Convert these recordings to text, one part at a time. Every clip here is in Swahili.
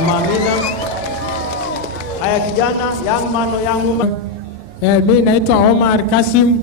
Mama Amina. Haya kijana, young man or young woman. Eh, mimi naitwa Omar Kasim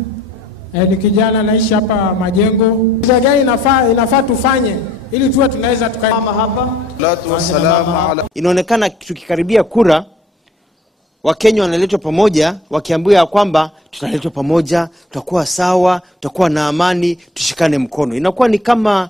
eh, ni kijana naishi hapa Majengo. Kitu gani inafaa, inafaa tufanye ili tuwe tunaweza tuka Mama hapa. salatu wasalamu ala Inaonekana tukikaribia kura, Wakenya wanaletwa pamoja, wakiambiwa ya kwamba tutaletwa pamoja, tutakuwa sawa, tutakuwa na amani, tushikane mkono. Inakuwa ni kama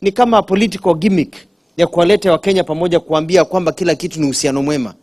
ni kama political gimmick ya kuwaleta Wakenya pamoja, kuambia kwamba kila kitu ni uhusiano mwema.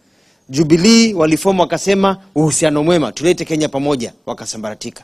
Jubilee walifomu wakasema uhusiano mwema, tulete Kenya pamoja, wakasambaratika.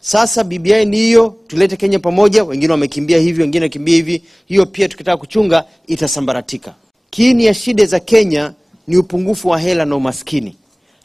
Sasa BBI ni hiyo, tulete Kenya pamoja. Wengine wamekimbia hivi, wengine wakimbia hivi. Hiyo pia tukitaka kuchunga itasambaratika. Kiini ya shida za Kenya ni upungufu wa hela na umaskini,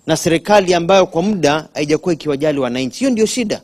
na serikali ambayo kwa muda haijakuwa ikiwajali wananchi. Hiyo ndio shida.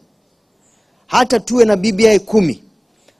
Hata tuwe na BBI kumi,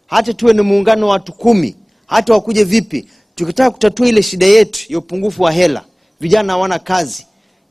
hata tuwe na muungano wa watu kumi, hata wakuje vipi, tukitaka kutatua ile shida yetu ya upungufu wa hela, vijana hawana kazi,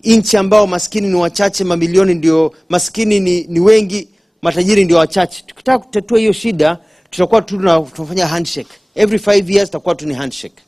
nchi ambao maskini ni wachache, mamilioni ndio maskini ni, ni wengi, matajiri ndio wachache. Tukitaka kutatua hiyo shida, tutakuwa tu tunafanya handshake every five years, tutakuwa tu ni handshake.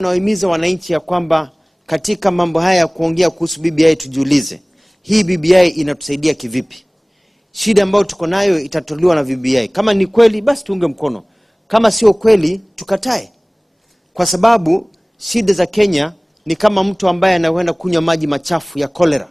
Nawahimiza wananchi ya kwamba katika mambo haya ya kuongea kuhusu BBI tujiulize, hii BBI inatusaidia kivipi? Shida ambayo tuko nayo itatuliwa na BBI. Kama ni kweli, basi tuunge mkono, kama sio kweli, tukatae, kwa sababu shida za Kenya ni kama mtu ambaye anakwenda kunywa maji machafu ya kolera.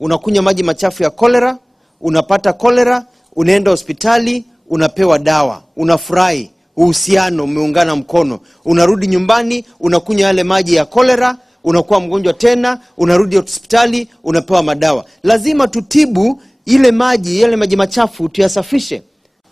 Unakunywa maji machafu ya kolera, unapata kolera, unaenda hospitali, unapewa dawa, unafurahi, uhusiano umeungana mkono, unarudi nyumbani, unakunywa yale maji ya kolera, unakuwa mgonjwa tena, unarudi hospitali, unapewa madawa. Lazima tutibu ile maji, yale maji machafu tuyasafishe.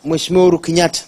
Mheshimiwa Uhuru Kenyatta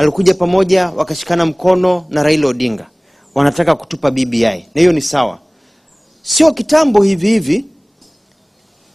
alikuja pamoja, wakashikana mkono na Raila Odinga, wanataka kutupa BBI na hiyo ni sawa. Sio kitambo hivi hivi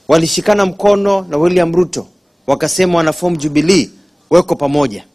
walishikana mkono na William Ruto wakasema wanaform Jubilee, weko pamoja.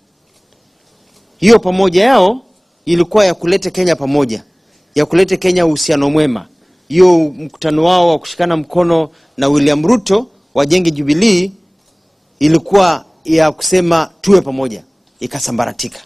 Hiyo pamoja yao ilikuwa ya kuleta Kenya pamoja, ya kuleta Kenya uhusiano mwema. Hiyo mkutano wao wa kushikana mkono na William Ruto wajenge Jubilee ilikuwa ya kusema tuwe pamoja, ikasambaratika.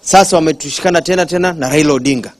Sasa wametushikana tena tena na Raila Odinga,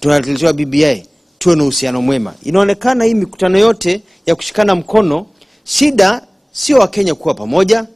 tunaletewa BBI, tuwe na uhusiano mwema. Inaonekana hii mikutano yote ya kushikana mkono, shida sio Wakenya kuwa pamoja,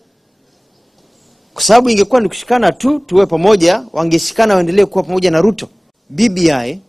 kwa sababu ingekuwa ni kushikana tu tuwe pamoja, wangeshikana waendelee kuwa pamoja na Ruto. BBI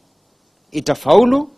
itafaulu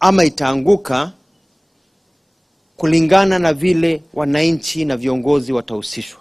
ama itaanguka kulingana na vile wananchi na viongozi watahusishwa.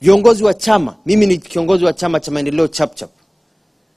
Viongozi wa chama, mimi ni kiongozi wa chama cha maendeleo Chapchap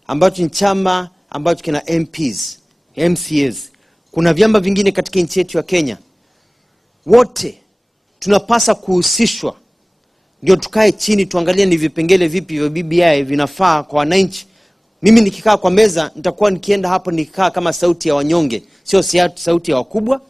ambacho ni chama ambacho kina MPs, MCAs. Kuna vyama vingine katika nchi yetu ya Kenya, wote tunapasa kuhusishwa, ndio tukae chini tuangalie ni vipengele vipi vya BBI vinafaa kwa wananchi. Mimi nikikaa kwa meza nitakuwa nikienda hapo nikikaa kama sauti ya wanyonge, sio sauti ya wakubwa.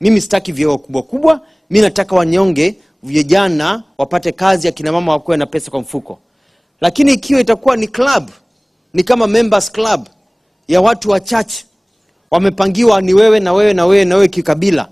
Mimi sitaki vya wakubwa kubwa, mi nataka wanyonge, vijana wapate kazi, akina mama wakuwe na pesa kwa mfuko. Lakini ikiwa itakuwa ni club, ni kama members club ya watu wachache wamepangiwa, ni wewe na wewe na wewe na wewe kikabila,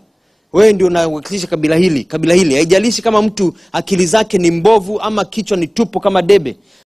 wewe ndio unawakilisha kabila hili kabila hili, haijalishi kama mtu akili zake ni mbovu ama kichwa ni tupu kama debe.